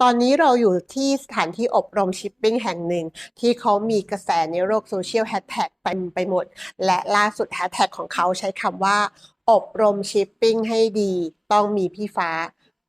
ตอนนี้เราอยู่ที่สถานที่อบรมชิปปิ้งแห่งหนึ่ง ที่เขามีกระแสในโลกโซเชียลแฮชแท็กเต็มไปหมด และล่าสุดแฮชแท็กของเขาใช้คำว่า อบรมชิปปิ้งให้ดี ต้องมีพี่ฟ้า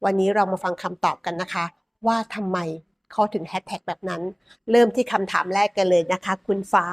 วันนี้เรามาฟังคำตอบกันนะคะ ว่าทำไมเขาถึงแฮชแท็กแบบนั้น เริ่มที่คำถามแรกกันเลยนะคะ คุณฟ้า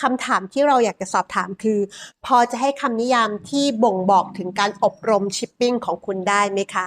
คำถามที่เราอยากจะสอบถามคือ พอจะให้คำนิยามที่บ่งบอกถึงการอบรมชิปปิ้งของคุณได้ไหมคะ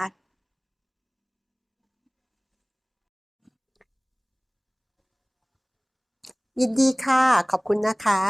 ยินดีค่ะ ขอบคุณนะคะ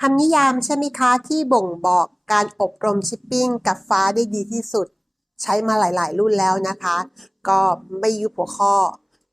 คำนิยามใช่ไหมคะที่บ่งบอกการอบรมชิปปิ้งกับฟ้าได้ดีที่สุด ใช้มาหลาย ๆ รุ่นแล้วนะคะ ก็ไม่ยุบหัวข้อ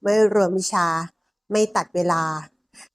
ไม่รวมวิชา ไม่ตัดเวลา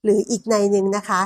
หรืออีกในหนึ่งนะคะ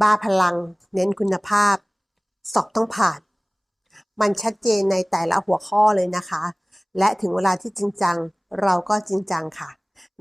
บ้าพลัง เน้นคุณภาพ สอบต้องผ่าน มันชัดเจนในแต่ละหัวข้อเลยนะคะ และถึงเวลาที่จริงจัง เราก็จริงจังค่ะ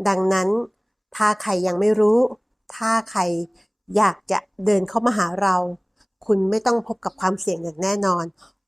ดังนั้นถ้าใครยังไม่รู้ ถ้าใครอยากจะเดินเข้ามาหาเรา คุณไม่ต้องพบกับความเสี่ยงอย่างแน่นอน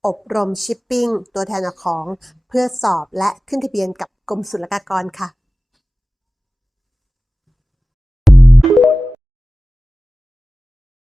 อบรมชิปปิ้งตัวแทนของ เพื่อสอบและขึ้นทะเบียนกับกรมศุลกากรค่ะ